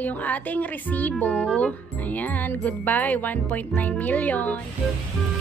Yung ating resibo. Ayan, goodbye, 1.9 million.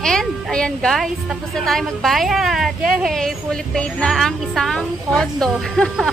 And, ayan guys, tapos na tayo magbayad. Yay, fully paid na ang isang condo.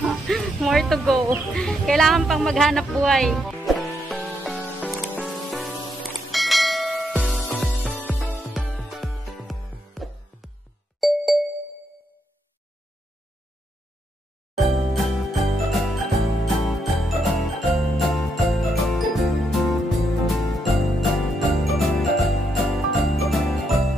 More to go. Kailangan pang maghanap buhay.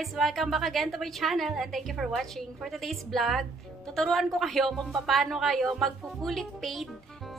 Guys! Welcome back again to my channel and thank you for watching. For today's vlog, tuturuan ko kayo kung paano kayo magpupulik paid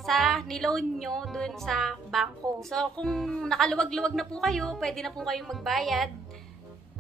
sa niloan nyo dun sa bangko. So, kung nakaluwag-luwag na po kayo, pwede na po kayong magbayad.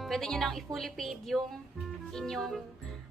Pwede nyo nang i-fully paid yung inyong,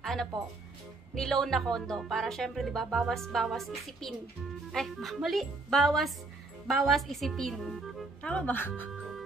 ano po, niloan na kondo. Para syempre, di ba, bawas-bawas isipin. Ay, mali! Bawas, bawas isipin. Tama ba?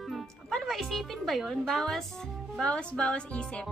Hmm. Paano ba isipin ba yon? Bawas, bawas, bawas isip.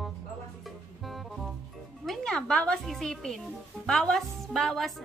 Wait nga, bawas isipin. Bawas, bawas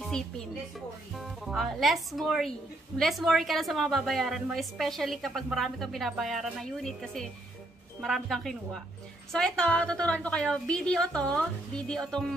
isipin. Less worry. Ah, less worry. Less worry ka na sa mga babayaran mo, especially kapag marami kang binabayaran na unit kasi marami kang kinuha. So ito, tuturuan ko kayo, video to, video tong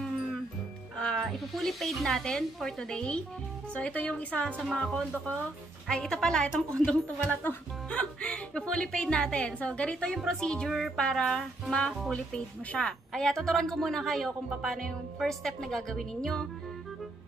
uh, ipo-fully paid natin for today. So ito yung isa sa mga kondo ko. Ay, ito pala, itong kondong to pala to. ipo-fully paid natin. So ganito yung procedure para ma-fully paid mo siya. Kaya tuturuan ko muna kayo kung paano yung first step na gagawin ninyo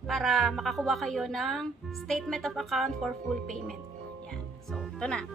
para makakuha kayo ng statement of account for full payment. Yan. So, ito na.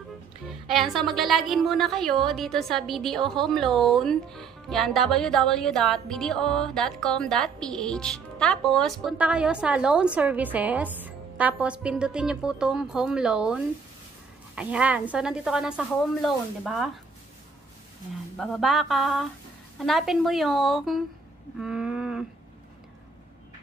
Ayan, so maglalagin muna kayo dito sa BDO Home Loan. Yan, www.bdo.com.ph Tapos, punta kayo sa Loan Services. Tapos, pindutin nyo po itong Home Loan. Ayan, so nandito ka na sa Home Loan, di ba? Ayan, bababa ka. Hanapin mo yung mm,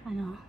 ano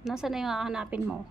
Nasaan na yung hahanapin mo?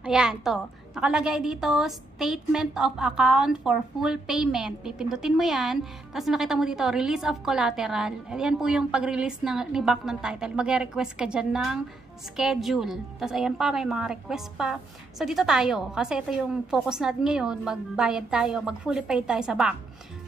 Ayan, to. Nakalagay dito, statement of account for full payment. Pipindutin mo yan. Tapos makita mo dito, release of collateral. Ayan po yung pag-release ng, ni bank ng title. Mag-request ka dyan ng schedule. Tapos ayan pa, may mga request pa. So dito tayo. Kasi ito yung focus natin ngayon. Magbayad tayo, mag-fully paid tayo sa bank.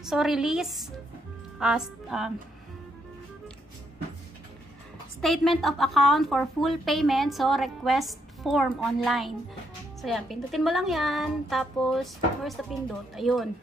So release, as, uh, statement of account for full payment. So, request form online. So, yan. Pindutin mo lang yan. Tapos, where's the pindot? Ayun.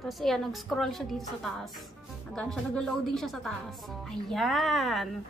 Tapos, ayan. Nag-scroll siya dito sa taas. Agan siya. Nag-loading siya sa taas. Ayan.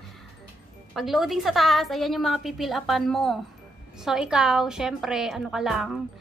Pag loading sa taas, ayan yung mga pipil upan mo. So, ikaw, syempre, ano ka lang,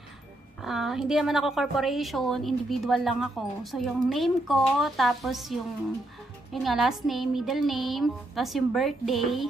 uh, hindi naman ako corporation, individual lang ako. So, yung name ko, tapos yung yun nga, last name, middle name, tapos yung birthday,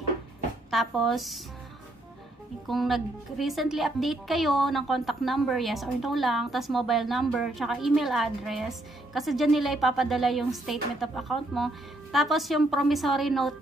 tapos kung nag-recently update kayo ng contact number, yes or no lang, tapos mobile number, tsaka email address, kasi dyan nila ipapadala yung statement of account mo, tapos yung promissory note,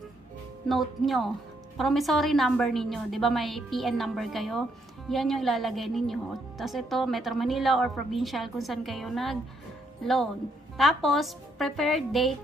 note nyo, promissory number ninyo, di ba may PN number kayo, yan yung ilalagay ninyo. Tapos ito, Metro Manila or provincial kung saan kayo nag-loan. Tapos, prepared date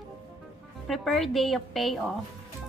prepared day of payoff.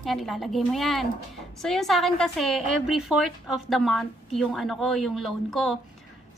Yan, ilalagay mo yan. So, yung sa akin kasi, every fourth of the month, yung ano ko, yung loan ko.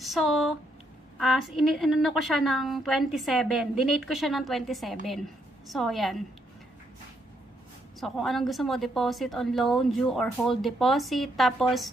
So, as uh, inano ko siya ng 27. Dinate ko siya ng 27. So, yan. So, kung anong gusto mo, deposit on loan, due or hold deposit. Tapos,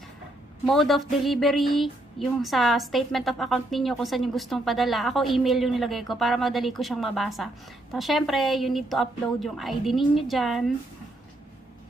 mode of delivery, yung sa statement of account ninyo kung saan yung gustong padala. Ako, email yung nilagay ko para madali ko siyang mabasa. Tapos, syempre, you need to upload yung ID ninyo dyan.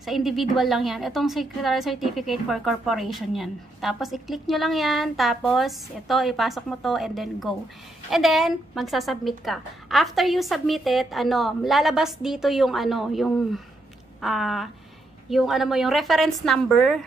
Sa individual lang yan. Itong Secretary Certificate for Corporation yan. Tapos, i-click nyo lang yan. Tapos, ito, ipasok mo to and then go. And then, magsasubmit ka. After you submit it, ano, lalabas dito yung, ano, yung, ah, uh, yung, ano mo, yung reference number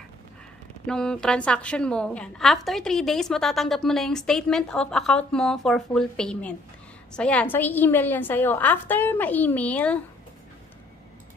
nung transaction mo. Yan. After 3 days, matatanggap mo na yung statement of account mo for full payment. So, yan. So, i-email yan sa'yo. After ma-email,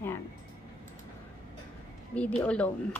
yan video loan.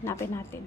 Hanapin natin.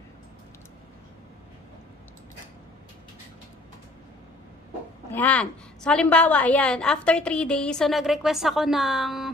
Ayan. So, halimbawa, ayan, after 3 days, so nag-request ako ng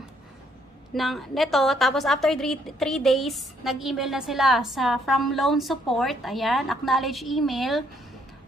ng neto, tapos after 3 days, nag-email na sila sa from loan support, ayan, acknowledge email,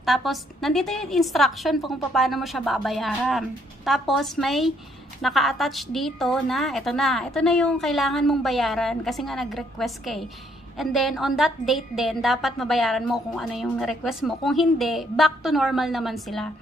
tapos, nandito yung instruction kung paano mo siya babayaran. Tapos, may naka-attach dito na, ito na, ito na yung kailangan mong bayaran kasi nga nag-request kay. And then, on that date din, dapat mabayaran mo kung ano yung request mo. Kung hindi, back to normal naman sila.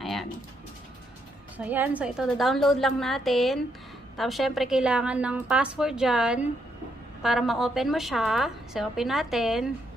Ayan. So, ayan. So, ito, download lang natin. Tapos, syempre, kailangan ng password dyan para ma-open mo siya. So, open natin.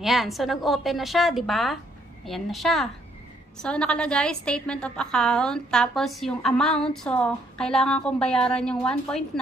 Ayan, so nag-open na siya, 'di ba? Ayan na siya. So nakalagay statement of account tapos yung amount. So kailangan kong bayaran yung 1.9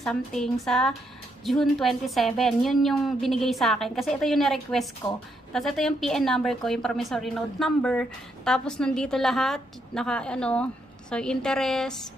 something sa June 27. Yun yung binigay sa akin kasi ito yung ni-request ko. Tapos ito yung PN number ko, yung promissory note number. Tapos nandito lahat naka ano, so interest.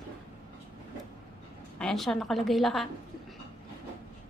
Ayan siya nakalagay lahat.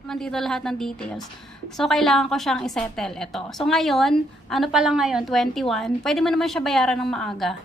Nandito lahat ng details. So, kailangan ko siyang isettle. Ito. So, ngayon, ano pa lang ngayon, 21, pwede mo naman siya bayaran ng maaga.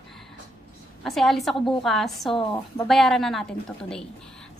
Kasi alis ako bukas. So, babayaran na natin to today.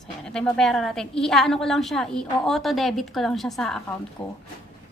So, yan. Ito yung babayaran natin. I-ano ko lang siya. I-auto debit ko lang siya sa account ko.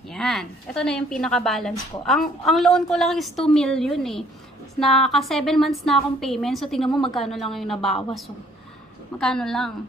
Yan. Ito na yung pinaka-balance ko. Ang, ang loan ko lang is 2 million eh. Naka 7 months na akong payment. So, tingnan mo magkano lang yung nabawas. So, magkano lang.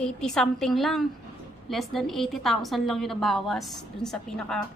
80 something lang less than 80,000 lang yung nabawas dun sa pinaka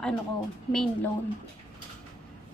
ano ko, main loan.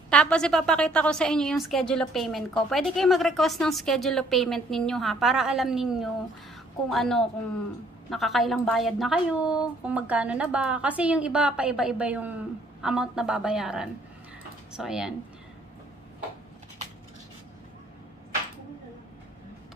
Tapos ipapakita ko sa inyo yung schedule of payment ko. Pwede kayo mag-request ng schedule of payment ninyo ha para alam ninyo kung ano, kung nakakailang bayad na kayo, kung magkano na ba. Kasi yung iba pa iba-iba yung amount na babayaran. So ayan.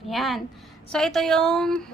Ayan. So ito yung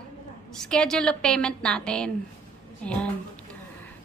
schedule of payment natin. Ayan.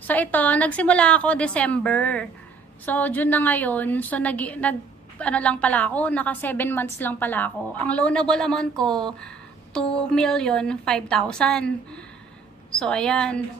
So, ito, nagsimula ako December. So, June na ngayon. So, nag, nag ano lang pala ako, naka 7 months lang pala ako. Ang loanable amount ko, 2,500,000. So, ayan.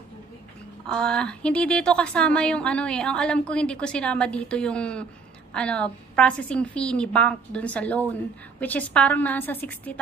Uh, hindi dito kasama yung ano eh. Ang alam ko, hindi ko sinama dito yung ano, processing fee ni bank dun sa loan. Which is parang nasa 60,000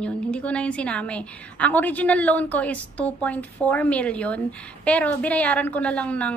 yun. Hindi ko na yun sinami. Ang original loan ko is 2.4 million. Pero binayaran ko na lang ng,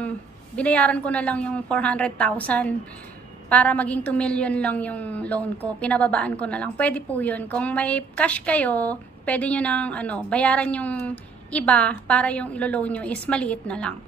binayaran ko na lang yung 400,000 para maging 2 million lang yung loan ko. Pinababaan ko na lang. Pwede po yun. Kung may cash kayo, pwede nyo nang ano, bayaran yung iba para yung ilo-loan nyo is maliit na lang.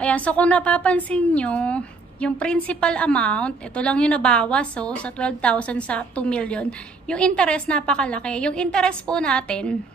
Ayan, so kung napapansin nyo, yung principal amount, ito lang yung nabawas, so sa 12,000 sa 2 million, yung interest napakalaki. Yung interest po natin,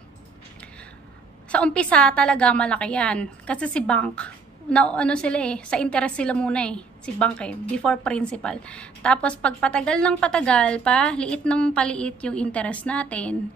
sa umpisa talaga malaki yan. Kasi si bank, na ano sila eh, sa interest sila muna eh, si bank eh, before principal. Tapos pag patagal ng patagal pa, liit ng paliit yung interest natin.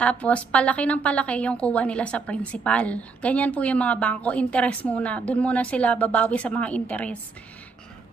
Tapos, palaki ng palaki yung kuha nila sa principal. Ganyan po yung mga bangko, interest muna. Doon muna sila babawi sa mga interest.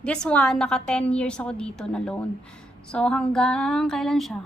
This one, naka 10 years ako dito na loan. So, hanggang kailan siya?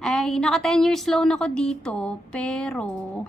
Ay, naka 10 years loan ako dito, pero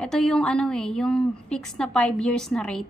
ito yung ano eh, yung fixed na 5 years na rate.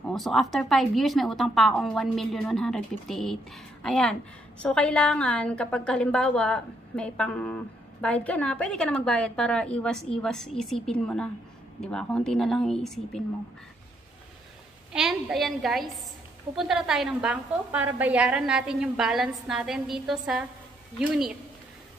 Oh, so after 5 years may utang pa akong 1,158. Ayan. So kailangan kapag halimbawa may pang bayad ka na, pwede ka na magbayad para iwas-iwas isipin mo na. 'Di ba? Konti na lang iisipin mo. And, ayan guys, pupunta na tayo ng bangko para bayaran natin yung balance natin dito sa unit.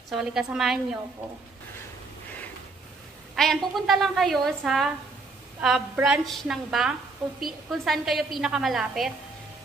So, halika samahan nyo po. Ayan, pupunta lang kayo sa ah, branch ng bank, kung, kung saan kayo pinakamalapit.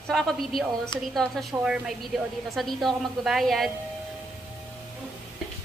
So ako BDO, so dito sa shore may BDO dito. So dito ako magbabayad.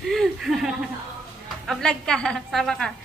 A-vlog ka, sama ka.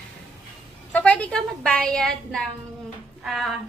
So pwede ka magbayad ng ah,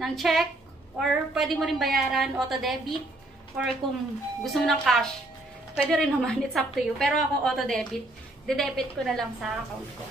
ng check or pwede mo rin bayaran auto debit or kung gusto mo ng cash, pwede rin naman, it's up to you. Pero ako auto debit, de-debit ko na lang sa account ko.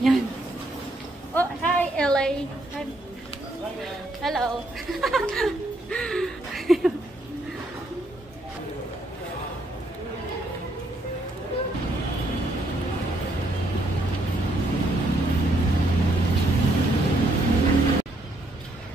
Yan. Oh, hi LA. Hi. Hello.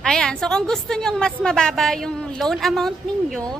Ayan, so kung gusto nyong mas mababa yung loan amount ninyo,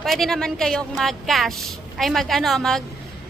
pwede naman kayong mag-cash, ay mag ano, mag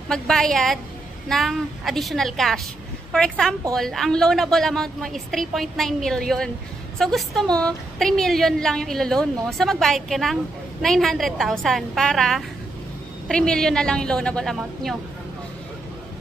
magbayad ng additional cash. For example, ang loanable amount mo is 3.9 million. So gusto mo 3 million lang yung ilo-loan mo. So magbayad ka ng 900,000 para 3 million na lang yung loanable amount nyo.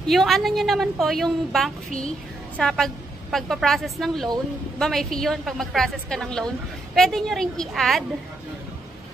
Yung ano nyo naman po, yung bank fee sa pag pagpa-process ng loan, ba may fee yun pag mag-process ka ng loan, pwede nyo ring i-add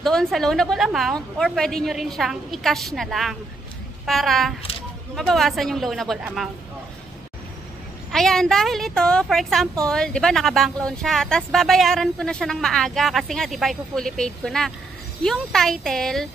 doon sa loanable amount or pwede nyo rin siyang i-cash na lang para mabawasan yung loanable amount. Ayan, dahil ito, for example, di ba naka-bank loan siya, tapos babayaran ko na siya ng maaga kasi nga, di ba, fully paid ko na. Yung title,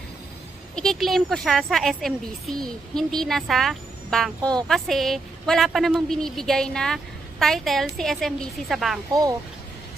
ikiklaim ko siya sa SMDC, hindi na sa bangko. Kasi wala pa namang binibigay na title si SMDC sa bangko.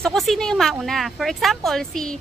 So kung sino yung mauna. For example, si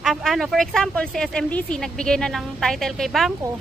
uh, ano, for example, si SMDC nagbigay na ng title kay bangko.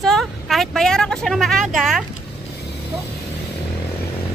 So, kahit bayaran ko siya ng maaga, oh,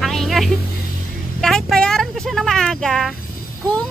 ang ingay. kahit bayaran ko siya ng maaga, kung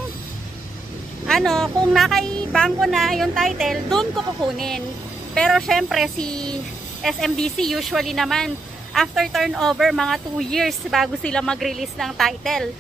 ano, kung nakay bangko na yung title, doon ko kukunin. Pero syempre si SMDC usually naman after turnover, mga 2 years bago sila mag-release ng title.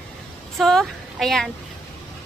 So, ayan.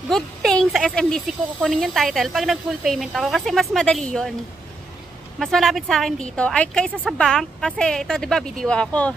Good thing sa SMDC ko kukunin yung title pag nag-full payment ako kasi mas madali yon Mas malapit sa akin dito. Ay, kaysa sa bank, kasi ito, di ba, video ako.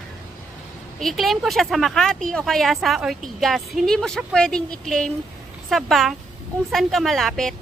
I-claim ko siya sa Makati o kaya sa Ortigas. Hindi mo siya pwedeng i-claim sa bank kung saan ka malapit.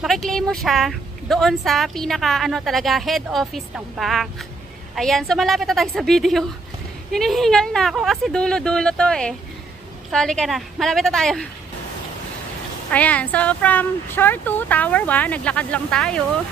Makiklaim mo siya doon sa pinaka, ano talaga, head office ng bank. Ayan, so malapit na tayo sa video. Hinihingal na ako kasi dulo-dulo to eh. So, ka na. Malapit na tayo. Ayan, so from shore 2, tower 1, naglakad lang tayo.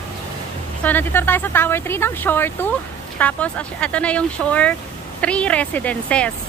So, nandito tayo sa tower 3 ng shore 2. Tapos, ito na yung shore 3 residences.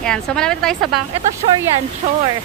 Ayan, so malapit na tayo sa bank. Ito shore yan, shore.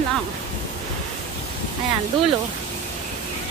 No. Ayan, dulo.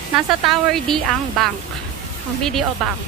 Nasa tower D ang bank ang video bank.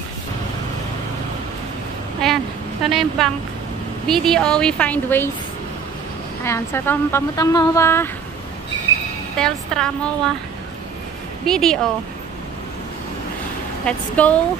Ayan ito na yung bank. Video we find ways. Ayan sa itong pamutang mowa telstra mowa video let's go.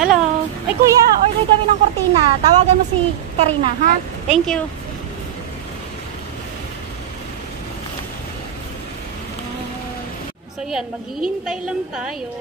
Hello. Ay kuya order kami ng kortina. Tawagan mo si Karina ha? Thank you So yan, maghihintay lang tayo.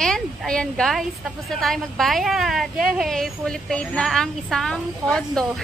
And, ayan guys, tapos na tayo magbayad. Yay! Fully paid na ang isang kondo.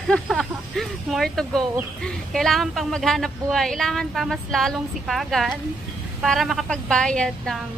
More to go. Kailangan pang maghanap buhay. Kailangan pa mas lalong sipagan para makapagbayad ng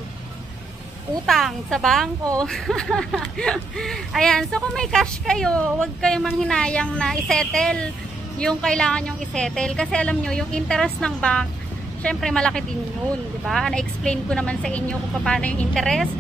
utang sa bangko. Ayan, so kung may cash kayo, huwag kayong manghinayang na isettle yung kailangan yung isettle. Kasi alam nyo, yung interest ng bank, syempre malaki din yun, di ba? Na-explain ko naman sa inyo kung paano yung interest.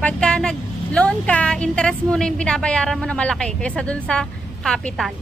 Pagka nag-loan ka, interest muna yung binabayaran mo na malaki kaysa dun sa capital.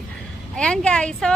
Ayan guys, so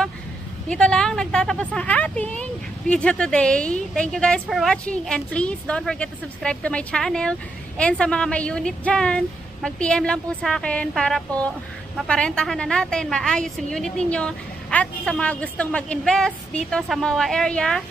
dito lang nagtatapos ang ating video today. Thank you guys for watching and please don't forget to subscribe to my channel and sa mga may unit dyan, mag-PM lang po sa akin para po maparentahan na natin, maayos yung unit ninyo at sa mga gustong mag-invest dito sa MOA area,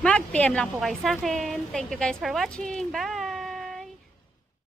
mag-PM lang po kayo sa akin. Thank you guys for watching. Bye!